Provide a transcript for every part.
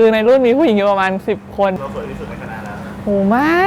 คือในรุ่นมีผู้หญิงอยู่ประมาณ 10 คนเราสวยที่สุดในคณะแล้วโหไม่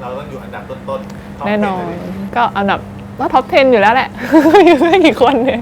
เราต้องอยู่อันดับต้นๆ top แน่นอน 10เลยดิก็อันดับก็ท็อป 10 อยู่แล้วแหละ อยู่ไม่กี่คนเนี่ย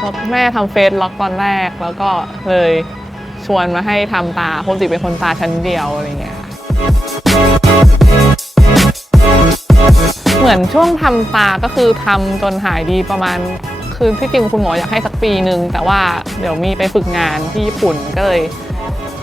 พอแม่ทำเฟซล็อกตอนแรกแล้วก็เลยชวนมาให้ทำตาปกติเป็นคนตาชั้นเดียวอะไรเงี้ยค่ะ มือนช่วงทำตาก็คือทำจนหายดีประมาณ คือที่จริงคุณหมออยากให้สักปีหนึ่งแต่ว่าเดี๋ยวมีไปฝึกงานที่ญี่ปุ่นก็เลย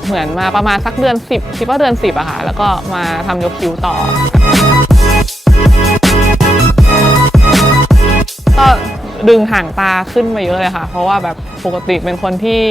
เหมือนมาประมาณสักเดือน 10 คิดว่าเดือน 10อะค่ะ แล้วก็มาทำยกคิ้วต่อ ก็ดึงห่างตาขึ้นมาเยอะเลยค่ะ เพราะว่าแบบปกติเป็นคนที่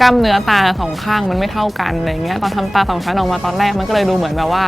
กล้ามเนื้อตาสองข้างมันไม่เท่ากันอะไรเงี้ยตอนทำตาสองชั้นออกมาตอนแรกมันก็เลยดูเหมือนแบบว่า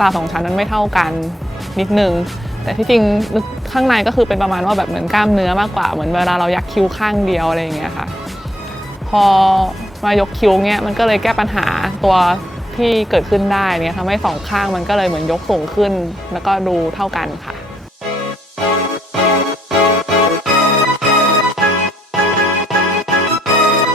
ตาสองชั้นนั้นไม่เท่ากัน นิดนึง แต่ที่จริงข้างในก็คือเป็นประมาณว่าแบบเหมือนกล้ามเนื้อมากกว่าเหมือนเวลาเรายักคิ้วข้างเดียวอะไรอย่างเงี้ยค่ะ พอมายกคิ้วเนี้ยมันก็เลยแก้ปัญหาตัวที่เกิดขึ้นได้เนี่ยทำให้สองข้างมันก็เลยเหมือนยกสูงขึ้น แล้วก็ดูเท่ากันค่ะ